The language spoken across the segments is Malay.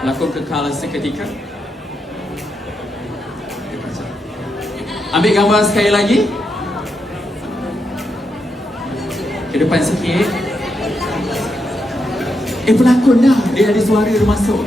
berlakon kekal seketika. Ambil gambar sekali lagi. Ke depan sikit. Eh pelakon dah. Dia ada suara dia masuk.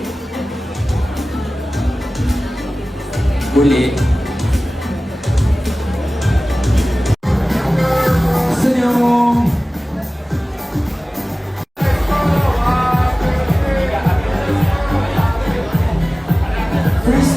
Boleh.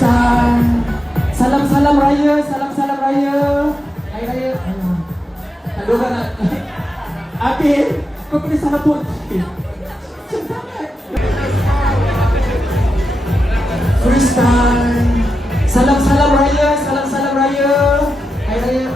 Freestyle. Salam-salam raya, salam-salam raya. Hari raya. Tak ada orang nak. Abil, kau salam buat. Macam sangat. Freestyle. Salam-salam raya, salam-salam raya. Hari raya.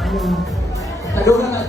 Tak ada orang nak.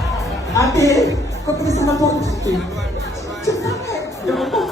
Abil, kau salam. Macam sangat. Ya Allah.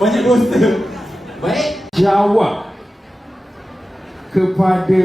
Banyak dosa. Baik. Jawab kepada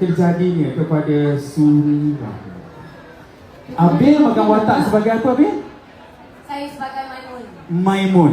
terjadinya kepada Surya. Abil makan watak sebagai apa Abil? Saya sebagai Maimun. Maimun.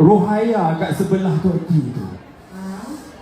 Rohaya kat sebelah Tok T tu.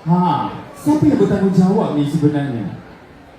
Ha, siapa yang bertanggungjawab ni sebenarnya?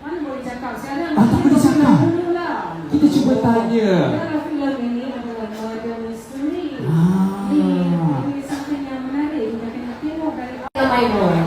Mana boleh cakap sekarang? Ah, tak boleh cakap. Kita cuba tanya. Dalam filem ini adalah murder mystery. Ah. Ini ini something yang menarik. Kita kena tengok dari Saya Maimun.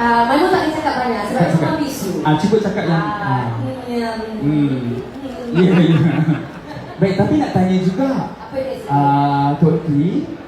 Uh, Maimun tak boleh cakap banyak sebab semua cakap. bisu. Ah, cuba cakap yang Ah, ah. yang Hmm. Ya, ya. Baik, tapi nak tanya juga. Apa dia? Ah, Tok T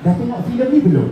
dah tengok filem ni belum?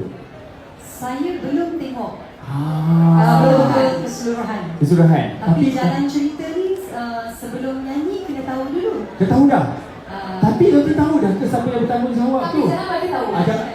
Saya belum tengok Uh, Ah. belum keseluruhan. Kesudahan. Tapi jalan cerita ni uh, sebelum nyanyi kena tahu dulu. Dia tahu dah. Uh, Tapi Dr. tahu dah ke siapa yang bertanggungjawab tapi tu? jangan bagi tahu. Ah, jangan-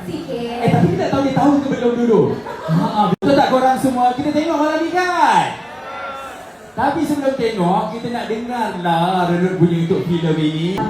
Sikit. Eh tapi kita tahu dia tahu ke belum dulu? Ha, ha, betul tak korang semua? Kita tengok kan? Tapi sebelum tengok, kita nak dengar lah Renut bunyi untuk filem ini.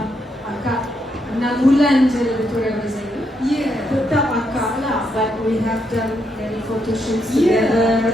Akak enam bulan je lebih kurang dari saya. Ya, tetap akak lah. But we have done many photo shoots together.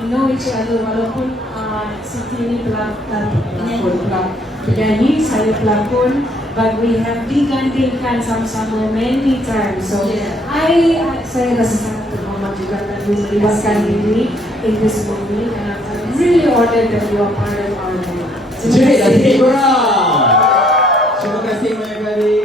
We know each other walaupun uh, Siti ni pelakon, pelakon, pelakon, penyanyi, saya pelakon. But we have digandingkan sama-sama many times. So I, I, saya rasa sangat terhormat juga dan melibatkan diri in this movie. And I'm really honored that you are part of our movie. Sikit korang. Terima kasih banyak kali.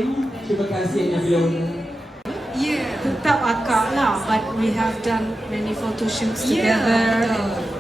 Terima kasih yang belum. Yeah, tetap akak lah. But we have done many photo shoots together.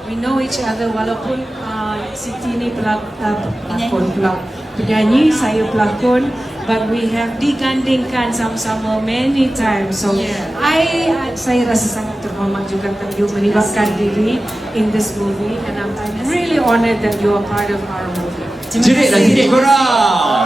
We know each other walaupun uh, Siti ni pelak, uh, pelakon, pelak, penyanyi, saya pelakon. But we have digandingkan sama-sama many times. So I, I, saya rasa sangat terhormat juga that you melibatkan diri in this movie. And I'm, I'm really honored that you are part of our movie. Jerit dah sikit korang.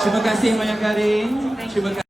Terima kasih banyak kali. Terima kasih.